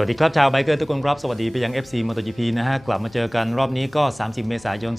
สวัสดีครับ ชาวไบเกอร์ทุกคนครับ สวัสดีไปยัง FC MotoGP นะฮะ กลับมาเจอกันรอบนี้ก็ 30 เมษายน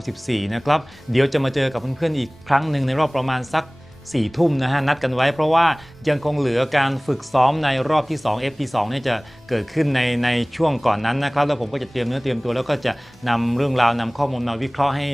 2564 นะครับ เดี๋ยวจะมาเจอกับเพื่อนๆอีกครั้งหนึ่งในรอบประมาณสัก4ทุ่มนะฮะ นัดกันไว้เพราะว่ายังคงเหลือการฝึกซ้อมในรอบที่ 2 FP2 เนี่ยจะเกิดขึ้นในในช่วงก่อนนั้นนะครับ แล้วผมก็จะเตรียมเนื้อเตรียมตัวแล้วก็จะนำเรื่องราวนำข้อมูลมาวิเคราะห์ให้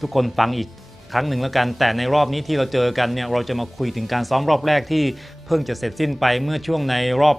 ทุกคนฟังอีกครั้งหนึ่งแล้วกัน แต่ในรอบนี้ที่เราเจอกันเนี่ยเราจะมาคุยถึงการซ้อมรอบแรกที่เพิ่งจะเสร็จสิ้นไปเมื่อช่วงในรอบ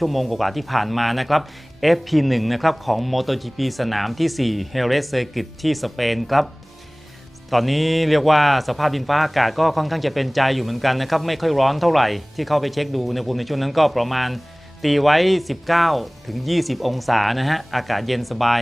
ชั่วโมงกว่าที่ผ่านมานะครับ FP1 นะครับของ MotoGP สนามที่ 4 h e r e z Circuit ที่สเปนครับตอนนี้เรียกว่าสภาพดินฟ้าอากาศก็ค่อนข้างจะเป็นใจอยู่เหมือนกันนะครับไม่ค่อยร้อนเท่าไหร่ที่เข้าไปเช็คดูอุณหภูมิในช่วงนั้นก็ประมาณตีไว้ 19 ถึง 20 องศานะฮะอากาศเย็นสบาย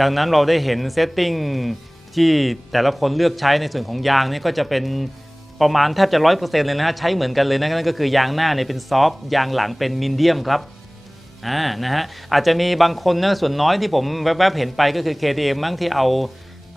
ดังนั้นเราได้เห็นเซตติ้งที่แต่ละคนเลือกใช้ในส่วนของยางนี่ก็จะเป็นประมาณแทบจะ 100%เลยนะฮะใช้เหมือนกันเลยนะนั่นก็คือยางหน้าเนี่ยเป็นซอฟต์ยางหลังเป็นมินเดียมครับ อ่านะฮะอาจจะมีบางคนนะส่วนน้อยที่ผมแวบๆเห็นไปก็คือ KTM มั้งที่เอา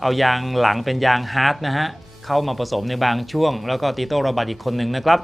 เอายางหลังเป็นยางฮาร์ดนะฮะเข้ามาผสมในบางช่วง แล้วก็ติโต้ระบาดอีกคนหนึ่งนะครับ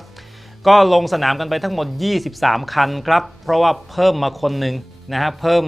ก็ลงสนามกันไปทั้งหมด 23 คันครับ เพราะว่าเพิ่มมาคนหนึ่งนะฮะเพิ่ม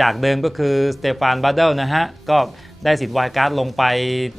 จากเดิมก็คือสเตฟานบาเดลนะฮะก็ได้สิทธิ์วายการ์ดลงไป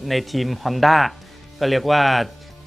ในทีม Honda ก็เรียกว่า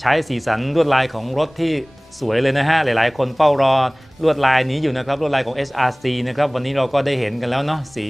ใช้สีสันลวดลายของรถที่ สวยเลยนะฮะ หลายๆ คนเฝ้ารอลวดลายนี้อยู่นะครับลวดลายของ SRC นะครับวันนี้เราก็ได้เห็นกันแล้วเนาะสี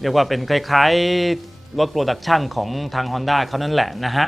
เรียกว่าเป็นคล้ายๆ รถโปรดักชันของทาง Honda เขานั่นแหละนะฮะ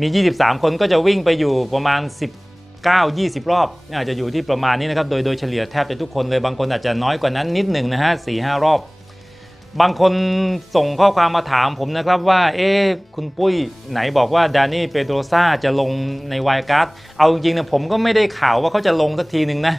มี 23 คนก็จะวิ่งไปอยู่ประมาณ 19 20 รอบ อาจจะอยู่ที่ประมาณนี้นะครับ โดยโดยเฉลี่ยแทบจะทุกคนเลยบางคนอาจจะน้อยกว่านั้นนิดหนึ่งนะฮะ4-5รอบ บางคนส่งข้อความมาถามผมนะครับว่า เอ๊ะคุณปุ้ยไหนบอกว่าดานี่เปโตรซาจะลงในวายการ์ดเอาจริงๆนะผมก็ไม่ได้ข่าวว่าเขาจะลงสักทีหนึ่งนะ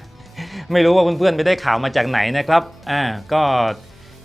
ไม่รู้ว่าเพื่อนๆไปได้ข่าวมาจากไหนนะครับ อ่า ก็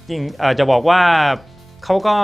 จริงอ่จะบอกว่าเขาก็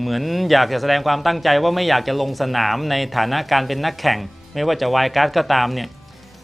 เหมือนอยากจะแสดงความตั้งใจว่าไม่อยากจะลงสนามในฐานะการเป็นนักแข่ง ไม่ว่าจะวายการ์ดก็ตามเนี่ย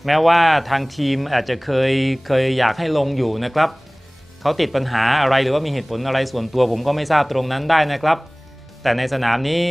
แม้ว่าทางทีมอาจจะเคยเคยอยากให้ลงอยู่นะครับ เขาติดปัญหาอะไรหรือว่ามีเหตุผลอะไรส่วนตัว ผมก็ไม่ทราบตรงนั้นได้นะครับ แต่ในสนามนี้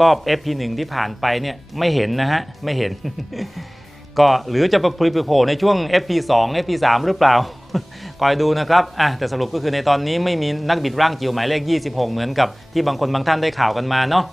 รอบ FP1 ที่ผ่านไปเนี่ยไม่เห็นนะฮะไม่เห็น ก็หรือจะไปพลิไปโผล่ในช่วง FP2 FP3 หรือเปล่าคอยดูนะครับอะแต่สรุปก็คือในตอนนี้ไม่มีนักบิดร่างจิ๋วหมายเลข 26 เหมือนกับที่บางคนบางท่านได้ข่าวกันมาเนาะ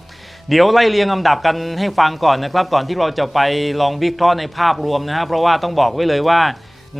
เดี๋ยวไล่เรียงลำดับกันให้ฟังก่อนนะครับ ก่อนที่เราจะไปลองวิเคราะห์ในภาพรวมนะฮะเพราะว่าต้องบอกไว้เลยว่า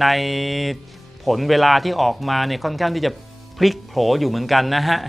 ใน ผลเวลาที่ออกมาเนี่ยค่อนข้างที่จะพลิกโผอยู่เหมือนกันนะฮะ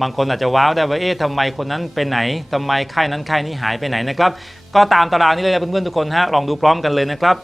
บางคนอาจจะว้าวได้ว่าเอ๊ะทำไมคนนั้นไปไหนทำไมค่ายนั้นค่ายนี้หายไปไหนนะครับ ก็ตามตารางนี้เลยนะเพื่อนๆทุกคนฮะลองดูพร้อมกันเลยนะครับ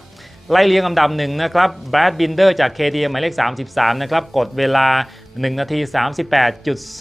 ไล่เรียงลำดับหนึ่งนะครับแบรดบินเดอร์จาก KTM หมายเลข 33 นะครับ กดเวลา 1 นาที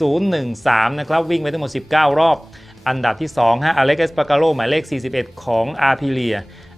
38.013 นะครับ วิ่งไปทั้งหมด 19 รอบ อันดับที่2ฮะอเล็กซ์ปาการโลหมายเลข 41 ของ a p i l i a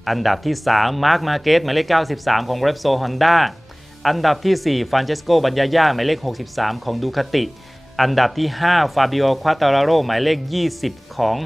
อันดับที่ 3 มาร์คมาเกสหมายเลข 93 ของ Repsol Honda อันดั อันดับที่ 4ฟ r านเชสโก บัญญาย่าหมายเลข 63 ของดูคาติ อันดับที่ 5 ฟาบิโอ ควาตาราโร หมายเลข 20 ของ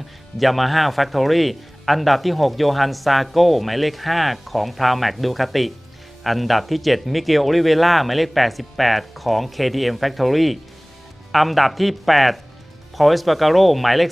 Yamaha Factory อันดับที่ 6 โยฮันซาโก หมายเลข 5 ของ p r a m a c Ducati อันดับที่ 7 มิเกลโอลิเวล่า หมายเลข 88 ของ KTM Factory อันดับที่8 p a u l s p a g a r o หมายเลข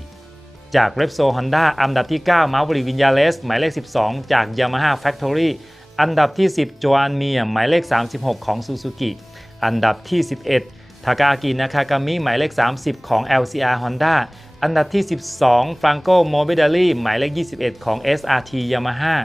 44 จาก Repsol Honda อันดับที่9 m a v e r i c Vinales หมายเลข 12 จาก Yamaha Factory อันดับที่ 10 โจอันเมียหมายเลข 36 ของ Suzuki อันดับที่ 11 ทากากินาคากามิหมายเลข 30 ของ LCR Honda อันดับที่ 12 ฟรังโกโมเบดาลีหมายเลข 21 ของ SRT Yamaha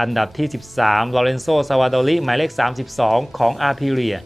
อันดับที่ 13 ลอเรนโซ ซาวาโดลิหมายเลข 32 ของ a p i l i a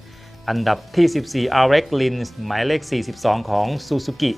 อันดับที่ 14 a r e k Lin หมายเลข 42 ของ Suzuki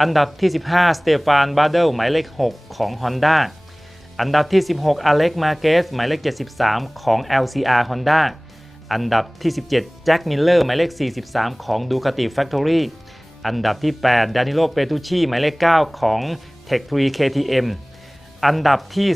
อันดับที่ 15 สเตฟาน บาเดลหมายเลข 6 ของ Honda อันดับที่ 16อเล็กมาเกสหมายเลข 73 ของ LCR Honda อันดับที่ 17แจ็คมิลเลอร์หมายเลข 43 ของ Ducati Factory อันดับที่ 8 ดานิโลเปตูชีหมายเลข 9 ของ Tech 3 KTM อันดับที่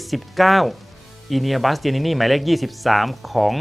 19อีเนียบัสเตียนินีหมายเลข 23 ของ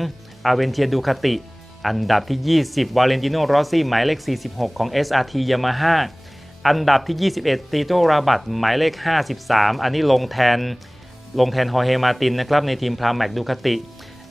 a v e n t i a Ducati อันดับที่ 20 วาเลนติโนรอสซี่หมายเลข 46 ของ SRT Yamaha อันดับที่ 21ติโตราบัตหมายเลข 53 อันนี้ลงแทน ลงแทนฮอเฮมาตินนะครับในทีมพราแมกดูคาติ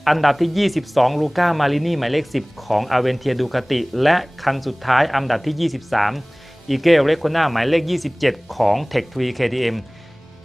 อันดับที่ 22 ลูก้า มารินีหมายเลข 10 ของอาเวนเทียดูคาติ และคันสุดท้ายอันดับที่ 23 อีเกลเรโคน่าหมายเลข 27 ของ Tech 3 KTM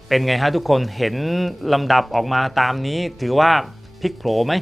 เป็นไงฮะทุกคนเห็นลำดับออกมาตามนี้ถือว่าพลิกโผลไหม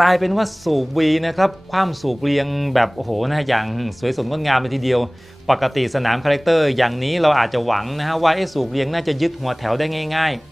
กกลายเป็นว่าสูบวีนะครับความสูบเรียงแบบ โอ้โหนะอย่างสวยสดงดงามเลยทีเดียว ปกติสนามคาแรคเตอร์อย่างนี้เราอาจจะหวังนะฮะว่าไอ้สูบเรียงน่าจะยึดหัวแถวได้ง่าย ๆ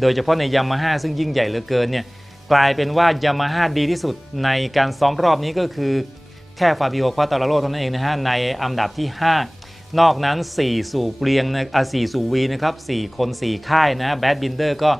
โดยเฉพาะในยามาฮ่าซึ่งยิ่งใหญ่เหลือเกินเนี่ยกลายเป็นว่ายามาฮ่าดีที่สุดในการซ้อมรอบนี้ก็คือแค่ฟาบิโอควาตาราโรเท่านั้นเองนะฮะในอันดับที่ 5 นอกนั้น 4 สู่เปลียงนะอะ4สู่วีนะครับ 4 คน 4 ค่ายนะแบดบินเดอร์ก็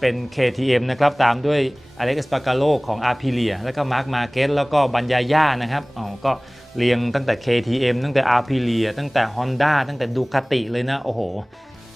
เป็น KTM นะครับ ตามด้วยอเล็กซ์ปา a าโลของอาร์พิเลียแล้วก็มาร์คมาเกตแล้วก็บัญญาย่านะครับอ๋อก็เรียงตั้งแต่ KTM ตั้งแต่อาร์พิเลียตั้งแต่ Honda ตั้งแต่ดูคาติเลยนะ โอ้โห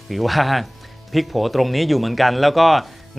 ถือว่า พลิกโผตรงนี้อยู่เหมือนกัน แล้วก็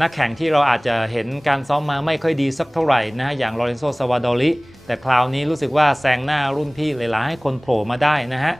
นักแข่งที่เราอาจจะเห็นการซ้อมมาไม่ค่อยดีสักเท่าไหร่นะฮะอย่างลอเรนโซซาวาดอริแต่คราวนี้รู้สึกว่าแซงหน้ารุ่นพี่หลายๆให้คนโผล่มาได้นะฮะ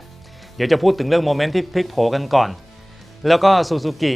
เดี๋ยวจะพูดถึงเรื่องโมเมนต์ที่พลิกโผกันก่อน แล้วก็ซูซูกิ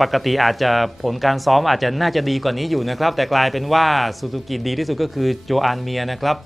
ปกติอาจจะผลการซ้อมอาจจะน่าจะดีกว่านี้อยู่นะครับ แต่กลายเป็นว่าซูซูกิดีที่สุดก็คือโจอานเมียนะครับ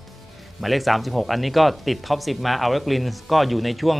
หมายเลข 36 อันนี้ก็ติดท็อป 10 มาเอาเรกลินก็อยู่ในช่วง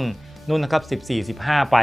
นู่นนะครับ 14-15 ไป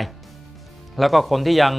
แล้วก็คนที่ยัง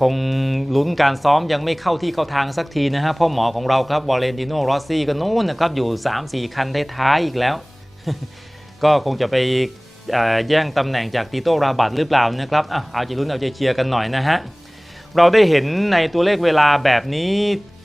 คงลุ้นการซ้อมยังไม่เข้าที่เข้าทางสักทีนะฮะพ่อหมอของเราครับวอลเลนติโนรอสซี่ก็นู่นนะครับอยู่ 3-4 คันท้ายๆอีกแล้ว ก็คงจะไปแย่งตำแหน่งจากติโต้ราบัตหรือเปล่านะครับอะเอาใจลุ้นเอาใจเชียร์กันหน่อยนะฮะเราได้เห็นในตัวเลขเวลาแบบนี้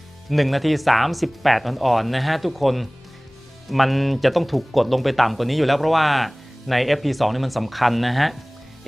1 นาที 38 อ่อนๆนะฮะทุกคนมันจะต้องถูกกดลงไปต่ำกว่านี้อยู่แล้วเพราะว่าใน FP2 นี่มันสำคัญนะฮะ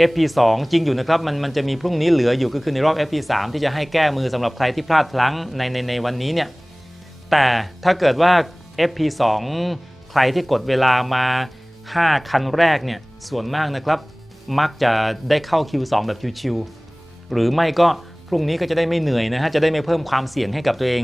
FP2 จริงอยู่นะครับมันมันจะมีพรุ่งนี้เหลืออยู่ก็คือในรอบ FP3 ที่จะให้แก้มือสำหรับใครที่พลาดพลั้งในในในวันนี้เนี่ยแต่ถ้าเกิดว่า FP2 ใครที่กดเวลามา 5 คันแรกเนี่ยส่วนมากนะครับ มักจะได้เข้า Q2 แบบชิวๆหรือไม่ก็พรุ่งนี้ก็จะได้ไม่เหนื่อยนะฮะจะได้ไม่เพิ่มความเสี่ยงให้กับตัวเอง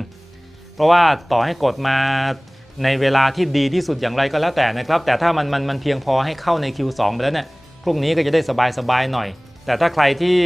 เพราะว่าต่อให้กดมาในเวลาที่ดีที่สุดอย่างไรก็แล้วแต่นะครับ แต่ถ้ามันมันมันเพียงพอให้เข้าใน Q2 ไปแล้วเนี่ย พรุ่งนี้ก็จะได้สบายๆหน่อย แต่ถ้าใครที่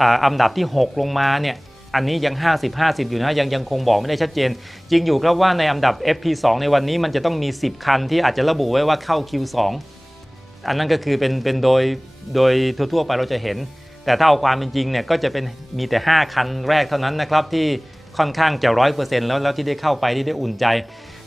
อ,อันดับที่ 6 ลงมาเนี่ยอันนี้ยัง 50-50 อยู่นะยังยังคงบอกไม่ได้ชัดเจน จริงอยู่ครับว่าในอันดับ FP2 ในวันนี้มันจะต้องมี 10 คันที่อาจจะระบุไว้ว่าเข้า Q2 อันนั้นก็คือเป็นเป็นโดยโดยทั่วๆไปเราจะเห็น แต่ถ้าเอาความเป็นจริงเนี่ยก็จะเป็นมีแต่ 5 คันแรกเท่านั้นนะครับที่ค่อนข้างจะร้อยเปอร์เซ็นต์แล้วแล้วที่ได้เข้าไปที่ได้อุ่นใจ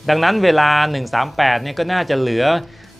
ดังนั้นเวลา 138เนี่ยก็น่าจะเหลือ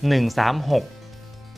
136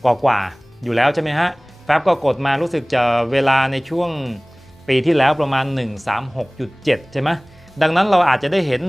กว่ากว่าๆอยู่แล้วใช่ไหมฮะแฟบก็กดมารู้สึกจะเวลาในช่วงปีที่แล้วประมาณ 136.7 ใช่ไหมดังนั้นเราอาจจะได้เห็น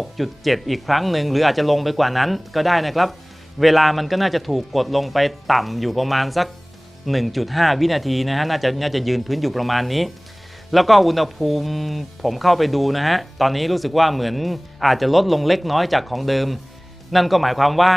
136.7 อีกครั้งหนึ่งหรืออาจจะลงไปกว่านั้นก็ได้นะครับ เวลามันก็น่าจะถูกกดลงไปต่ำอยู่ประมาณสัก 1.5 วินาทีนะฮะน่าจะน่าจะยืนพื้นอยู่ประมาณนี้ แล้วก็อุณหภูมิผมเข้าไปดูนะฮะ ตอนนี้รู้สึกว่าเหมือนอาจจะลดลงเล็กน้อยจากของเดิม นั่นก็หมายความว่า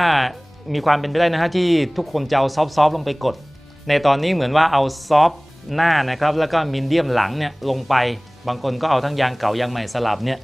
มีความเป็นไปได้นะฮะที่ทุกคนจะเอาซอฟต์ๆลงไปกด ในตอนนี้เหมือนว่าเอาซอฟต์หน้านะครับแล้วก็มินเดียมหลังเนี่ยลงไป บางคนก็เอาทั้งยางเก่ายางใหม่สลับเนี่ย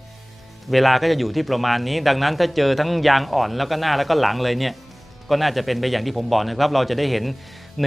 เวลาก็จะอยู่ที่ประมาณนี้ ดังนั้นถ้าเจอทั้งยางอ่อนแล้วก็หน้าแล้วก็หลังเลยเนี่ยก็น่าจะเป็นไปอย่างที่ผมบอกนะครับ เราจะได้เห็น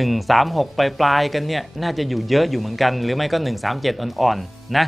136 ปลายปลายกันเนี่ยน่าจะอยู่เยอะอยู่เหมือนกัน หรือไม่ก็ 137 อ่อนๆนะ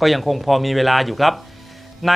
ก็ยังคงพอมีเวลาอยู่ครับ ใน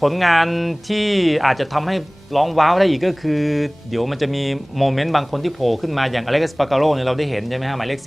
ผลงานที่อาจจะทำให้ ร้องว้าวได้อีกก็คือ เดี๋ยวมันจะมีโมเมนต์บางคนที่โผล่ขึ้นมาอย่างอเล็กซ์ปา a าโ o เนี่ยเราได้เห็นใช่ไหมฮะหมายเลข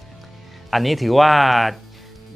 41 อันนี้ถือว่า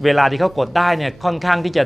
เวลาที่เขากดได้เนี่ยค่อนข้างที่จะ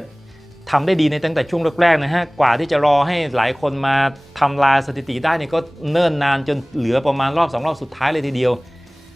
ทำได้ดีในตั้งแต่ช่วงแรกๆนะฮะ กว่าที่จะรอให้หลายคนมาทำลายสถิติได้เนี่ยก็เนิ่นนานจนเหลือประมาณรอบสองรอบสุดท้ายเลยทีเดียว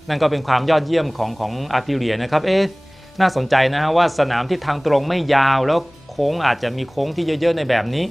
นั่นก็เป็นความยอดเยี่ยมของของอาร์พิเรียนะครับ เอ๊ะ น่าสนใจนะฮะว่าสนามที่ทางตรงไม่ยาวแล้วโค้งอาจจะมีโค้งที่เยอะๆในแบบนี้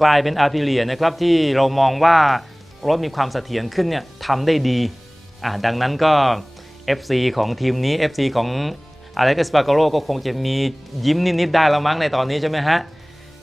กลายเป็นอาร์พิเรียนะครับที่เรามองว่ารถมีความเสถียรขึ้นเนี่ยทำได้ดีอ่าดังนั้นก็ FC ของทีมนี้ FC ของอเล็กซ์ปา a าโ o ก็คงจะมียิ้มนิดๆได้แล้วมั้งในตอนนี้ใช่ไหมฮะ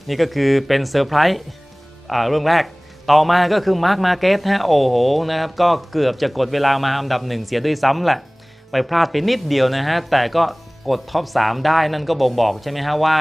นี่ก็คือเป็นเซอร์ไพรส์อ่าเรื่องแรก ต่อมาก็คือมาร์คมาเก็ตฮะโอ้โหนะครับก็เกือบจะกดเวลามาอันดับหนึ่งเสียด้วยซ้ำแหละ ไปพลาดไปนิดเดียวนะฮะ แต่ก็กดท็อป 3 ได้นั่นก็บ่งบอกใช่ไหมฮะว่า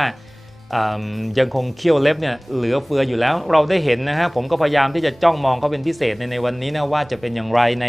ยังคงเขี้ยวเล็บเนี่ยเหลือเฟืออยู่แล้ว เราได้เห็นนะฮะผมก็พยายามที่จะจ้องมองเขาเป็นพิเศษในในวันนี้นะว่าจะเป็นอย่างไรใน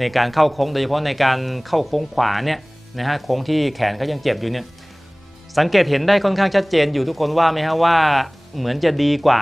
ในการเข้าโค้งโดยเฉพาะในการเข้าโค้งขวาเนี่ยนะฮะโค้งที่แขนเขายังเจ็บอยู่เนี่ยสังเกตเห็นได้ค่อนข้างชัดเจนอยู่ทุกคนว่าไหมฮะว่าเหมือนจะดีกว่า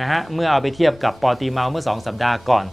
นะฮะเมื่อเอาไปเทียบกับปอร์ติเมาเมื่อ 2 สัปดาห์ก่อน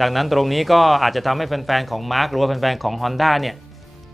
ดังนั้นตรงนี้ก็อาจจะทำให้แฟนๆของมาร์คหรือว่าแฟนๆของ Honda เนี่ย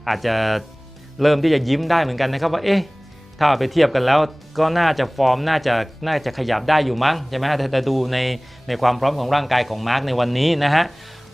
อาจจะเริ่มที่จะยิ้มได้เหมือนกันนะครับว่าเอ๊ะ ถ้าไปเทียบกันแล้วก็น่าจะฟอร์มน่าจะน่าจะขยับได้อยู่มั้งใช่ไหมฮะแต่แต่ดูในในความพร้อมของร่างกายของมาร์กในวันนี้นะฮะ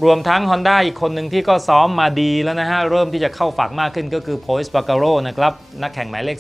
รวมทั้ง Honda อีกคนหนึ่งที่ก็ซ้อมมาดีแล้วนะฮะ เริ่มที่จะเข้าฝักมากขึ้นก็คือโพสปาการโรนะครับ นักแข่งหมายเลข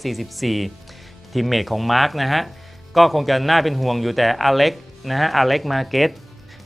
44 ทีมเมทของมาร์กนะฮะ ก็คงจะน่าเป็นห่วงอยู่แต่อเล็กนะฮะอเล็กมาเกต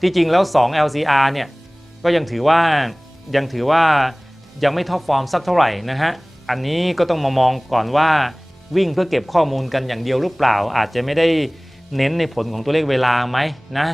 ที่จริงแล้ว 2 LCR เนี่ย ก็ยังถือว่ายังถือว่ายังไม่ท็อปฟอร์มสักเท่าไหร่นะฮะ อันนี้ก็ต้องมามองก่อนว่า วิ่งเพื่อเก็บข้อมูลกันอย่างเดียวหรือเปล่า อาจจะไม่ได้เน้นในผลของตัวเลขเวลาไหมนะ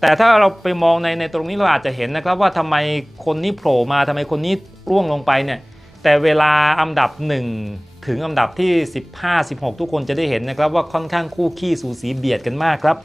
แต่ถ้าเราไปมองในในตรงนี้เราอาจจะเห็นนะครับว่าทำไมคนนี้โผล่มาทำไมคนนี้ร่วงลงไปเนี่ยแต่เวลาอันดับ 1 ถึงอันดับที่ 15 16 ทุกคนจะได้เห็นนะครับว่าค่อนข้างคู่ขี้สูสีเบียดกันมากครับ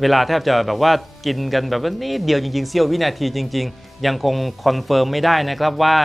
เวลาแทบจะแบบว่ากินกันแบบว่านิดเดียวจริงๆเสี้ยววินาทีจริง ๆ ยังคงคอนเฟิร์มไม่ได้นะครับว่า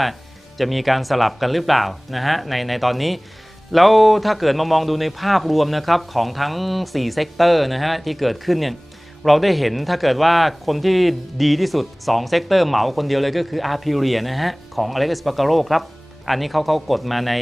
จะมีการสลับกันหรือเปล่านะฮะในในตอนนี้ แล้วถ้าเกิดมามองดูในภาพรวมนะครับของทั้ง 4 เซกเตอร์นะฮะที่เกิดขึ้นเนี่ยเราได้เห็นถ้าเกิดว่าคนที่ดีที่สุด 2 เซกเตอร์เหมาคนเดียวเลยก็คืออาร์พิเรียนะฮะของอเล็กซ์ปาการโรครับ อันนี้เขาเขากดมาใน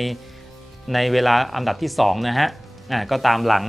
ในเวลาอันดับที่ 2 นะฮะอ่าก็ตามหลัง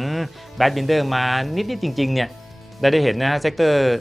แบดบินเดอร์มานิดๆจริงๆเนี่ยได้ได้เห็นนะฮะเซกเตอร์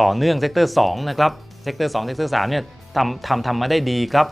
ต่อเนื่องเซกเตอร์2นะครับเซกเตอร์2เซกเตอร์3เนี่ยทำทำทำมาได้ดีครับ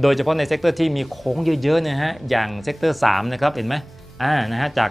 โดยเฉพาะในเซกเตอร์ที่มีโค้งเยอะๆนะฮะอย่างเซกเตอร์3นะครับเห็นไหมอ่านะฮะจาก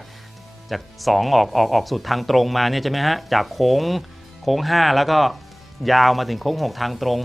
จาก2ออกออกออกสุดทางตรงมาเนี่ยใช่ไหมฮะจากโค้งโค้ง 5 แล้วก็ยาวมาถึงโค้ง 6 ทางตรง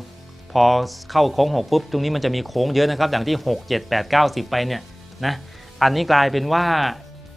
พอเข้าโค้ง 6 ปุ๊บ ตรงนี้มันจะมีโค้งเยอะนะครับ อย่างที่ 6 7 8 9 10 ไปเนี่ยนะอันนี้กลายเป็นว่า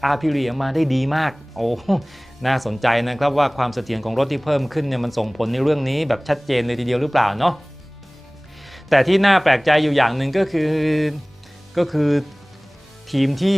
อาร์พิเรียมาได้ดีมาก โอ้น่าสนใจนะครับว่าความเสถียรของรถที่เพิ่มขึ้นเนี่ยมันส่งผลในเรื่องนี้แบบชัดเจนเลยทีเดียวหรือเปล่าเนาะ แต่ที่น่าแปลกใจอยู่อย่างหนึ่งก็คือก็คือทีมที่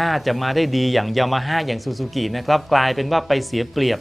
น่าจะมาได้ดีอย่างยามาฮ่าอย่างซูซูกินะครับกลายเป็นว่าไปเสียเปรียบ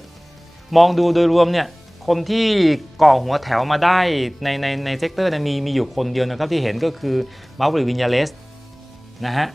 มองดูโดยรวมเนี่ยคนที่ก่อหัวแถวมาได้ในในในเซกเตอร์เนี่ยมีมีอยู่คนเดียวนะครับที่เห็นก็คือมาร์วิวินยาเลสนะฮะ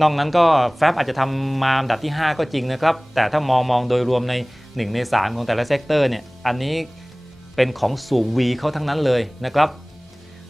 นอกนั้นก็แฟบอาจจะทำมาอันดับที่ 5 ก็จริงนะครับ แต่ถ้ามองมองโดยรวมใน 1 ใน 3 ของแต่ละเซกเตอร์เนี่ยอันนี้เป็นของสูวีเขาทั้งนั้นเลยนะครับ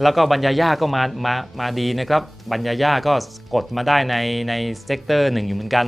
แล้วก็บัญญาย่าก็มามามาดีนะครับบัญญาย่าก็กดมาได้ในในเซกเตอร์หนึ่งอยู่เหมือนกัน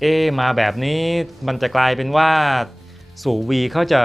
เอะมาแบบนี้มันจะกลายเป็นว่าสูวีเขาจะ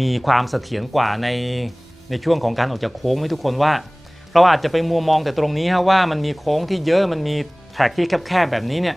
มีความเสถียรกว่าในในช่วงของการออกจากโค้งให้ทุกคนว่า เราอาจจะไปมัวมองแต่ตรงนี้ฮะว่ามันมีโค้งที่เยอะมันมีแทร็กที่แคบๆแบบนี้เนี่ย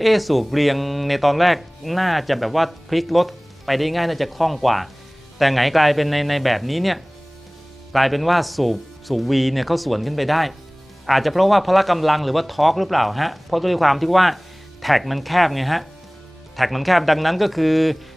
เอะสูบเรียงในตอนแรกน่าจะแบบว่าพลิกรถไปได้ง่ายน่าจะคล่องกว่า แต่ไงกลายเป็นในในแบบนี้เนี่ย กลายเป็นว่าสูบสูบวีเนี่ยเขาสวนขึ้นไปได้ อาจจะเพราะว่าพละกำลังหรือว่าทอร์กหรือเปล่าฮะเพราะด้วยความที่ว่าแท็กมันแคบไงฮะแท็กมันแคบดังนั้นก็คือ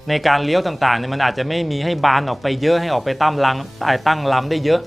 ในการเลี้ยวต่างๆเนี่ยมันอาจจะไม่มีให้บานออกไปเยอะให้ออกไปตั้งลำตั้งลำได้เยอะ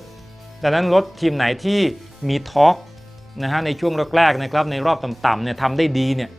ดังนั้นรถทีมไหนที่มีทอร์กนะฮะในช่วงแรกๆนะครับในรอบต่ำๆเนี่ยทำได้ดีเนี่ย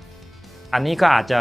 อันนี้ก็อาจจะ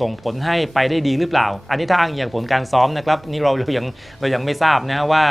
ส่งผลให้ไปได้ดีหรือเปล่า อันนี้ถ้าอ้างอิงจากผลการซ้อมนะครับนี่เราเรายังเรายังไม่ทราบนะฮะว่า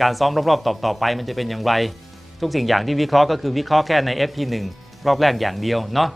การซ้อมรอบๆต่อๆไปมันจะเป็นอย่างไร ทุกสิ่งอย่างที่วิเคราะห์ก็คือวิเคราะห์แค่ใน FP1 รอบแรกอย่างเดียวเนาะ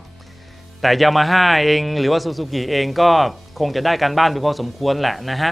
แต่ยามาฮ่าเองหรือว่าซูซูกิเองก็คงจะได้การบ้านไปพอสมควรแหละนะฮะ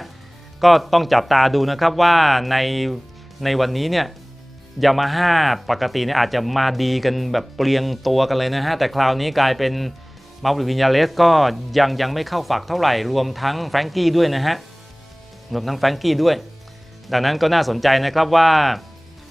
ก็ต้องจับตาดูนะครับว่าในในวันนี้เนี่ยยามาฮ่าปกติเนี่ยอาจจะมาดีกันแบบเปลียงตัวกันเลยนะฮะแต่คราวนี้กลายเป็นมาริวินยาเลสก็ยังยังไม่เข้าฝักเท่าไหร่รวมทั้งแฟรงกี้ด้วยนะฮะรวมทั้งแฟรงกี้ด้วย ดังนั้นก็น่าสนใจนะครับว่า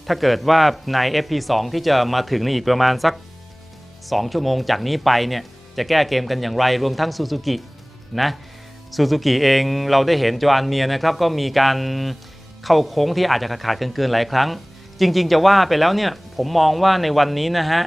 ถ้าเกิดว่าใน FP2 ที่จะมาถึงในอีกประมาณสัก 2 ชั่วโมงจากนี้ไปเนี่ยจะแก้เกมกันอย่างไรรวมทั้งซูซูกินะซูซูกิเองเราได้เห็นจอานเมียนะครับก็มีการเข้าโค้งที่อาจจะขาดเกินๆหลายครั้ง จริง ๆ จะว่าไปแล้วเนี่ยผมมองว่าในวันนี้นะฮะ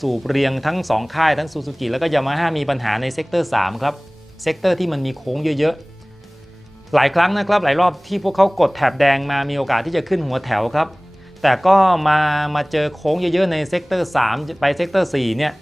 สูบเรียงทั้ง 2 ค่ายทั้งซูซูกิแล้วก็ยามาฮ่ามีปัญหาในเซกเตอร์3ครับเซกเตอร์ที่มันมีโค้งเยอะๆ หลายครั้งนะครับหลายรอบที่พวกเขากดแถบแดงมามีโอกาสที่จะขึ้นหัวแถวครับ แต่ก็มามาเจอโค้งเยอะๆในเซกเตอร์3ไปเซกเตอร์4เนี่ย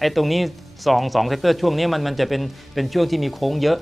ไอ้ตรงนี้2 2เซกเตอร์ช่วงนี้มันมันจะเป็นเป็นช่วงที่มีโค้งเยอะ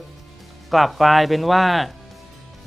กลับกลายเป็นว่า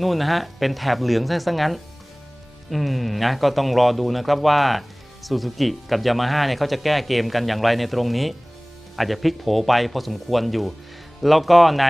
นู่นนะฮะเป็นแถบเหลืองซะงั้นอืมนะก็ต้องรอดูนะครับว่าซูซูกิกับยามาฮ่าเนี่ยเขาจะแก้เกมกันอย่างไรในตรงนี้ อาจจะพลิกโผไปพอสมควรอยู่ แล้วก็ใน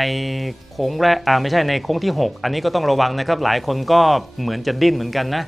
โค้งแรกอ่าไม่ใช่ในโค้งที่ 6 อันนี้ก็ต้องระวังนะครับ หลายคนก็เหมือนจะดิ้นเหมือนกันนะ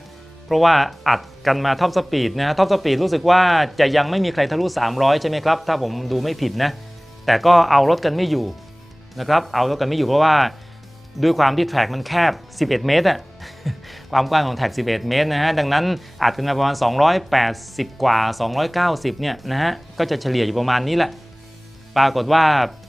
เพราะว่าอัดกันมาท็อปสปีดนะท็อปสปีดรู้สึกว่าจะยังไม่มีใครทะลุ 300 ใช่ไหมครับ ถ้าผมดูไม่ผิดนะ แต่ก็เอารถกันไม่อยู่นะครับ เอารถกันไม่อยู่เพราะว่าด้วยความที่แทร็กมันแคบ 11 เมตรอะความกว้างของแท็ก 11 เมตรนะฮะ ดังนั้นอัดกันมาประมาณ 280 กว่า 290 เนี่ยนะฮะ ก็จะเฉลี่ยอยู่ประมาณนี้แหละ ปรากฏว่า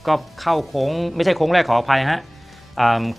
ก็เข้าโค้งไม่ใช่โค้งแรกขออภัยฮะ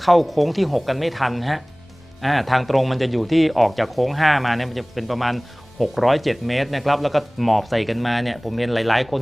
เข้าโค้งที่ 6 กันไม่ทันฮะทางตรงมันจะอยู่ที่ออกจากโค้ง 5 มาเนี่ยมันจะเป็นประมาณ 607 เมตรนะครับแล้วก็หมอบใส่กันมาเนี่ยผมเห็นหลาย ๆ คน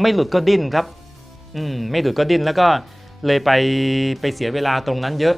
ไม่หลุดก็ดิ้นครับอืมไม่หลุดก็ดิ้นแล้วก็เลยไปไปเสียเวลาตรงนั้นเยอะ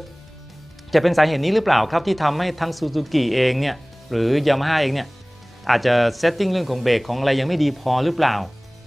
จะเป็นสาเหตุนี้หรือเปล่าครับที่ทำให้ทั้งซูซูกิเองเนี่ยหรือยามาฮ่าเองเนี่ยอาจจะเซตติ้งเรื่องของเบรกของอะไรยังไม่ดีพอหรือเปล่า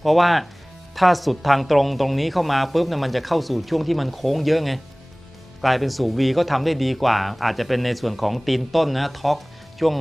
เพราะว่า ถ้าสุดทางตรงตรงนี้เข้ามาปุ๊บเนี่ยมันจะเข้าสู่ช่วงที่มันโค้งเยอะไง กลายเป็นสู่ V ก็ทำได้ดีกว่า อาจจะเป็นในส่วนของตีนต้นนะท็อกช่วง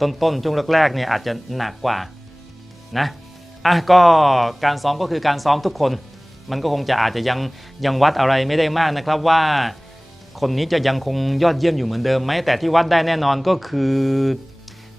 ต้นต้นๆช่วงแรกๆเนี่ยอาจจะหนักกว่านะอะก็การซ้อมก็คือการซ้อมทุกคน มันก็คงจะอาจจะยังยังวัดอะไรไม่ได้มากนะครับว่า คนนี้จะยังคงยอดเยี่ยมอยู่เหมือนเดิมไหมแต่ที่วัดได้แน่นอนก็คือ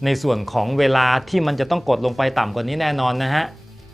ในส่วนของเวลาที่มันจะต้องกดลงไปต่ำกว่านี้แน่นอนนะฮะ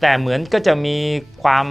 แต่เหมือนก็จะมีความ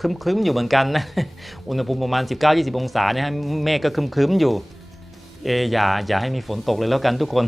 ครึ้มๆอยู่เหมือนกันนะ อุณหภูมิประมาณ 19-20 องศาเนี่ยฮะเมฆก็ครึ้มๆอยู่เอออย่าอย่าให้มีฝนตกเลยแล้วกันทุกคน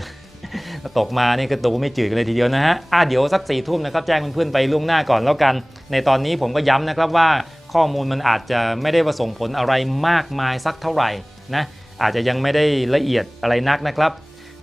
ตกมานี่ก็ตูไม่จืดกันเลยทีเดียวนะฮะอะเดี๋ยวสักสี่ทุ่มนะครับแจ้งเพื่อนๆไปล่วงหน้าก่อนแล้วกัน ในตอนนี้ผมก็ย้ำนะครับว่าข้อมูลมันอาจจะไม่ได้ประส่งผลอะไรมากมายสักเท่าไหร่นะอาจจะยังไม่ได้ละเอียดอะไรนักนะครับ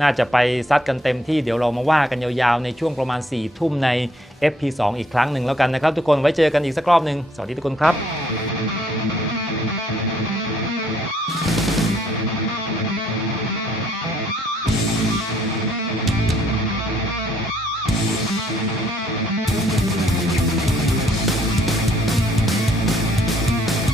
น่าจะไปซัดกันเต็มที่เดี๋ยวเรามาว่ากันยาวๆ ในช่วงประมาณ4ี่ทุ่มใน FP2 อีกครั้งหนึ่งแล้วกันนะครับ ทุกคนไว้เจอกันอีกสักรอบหนึ่งสวัสดีทุกคนครับ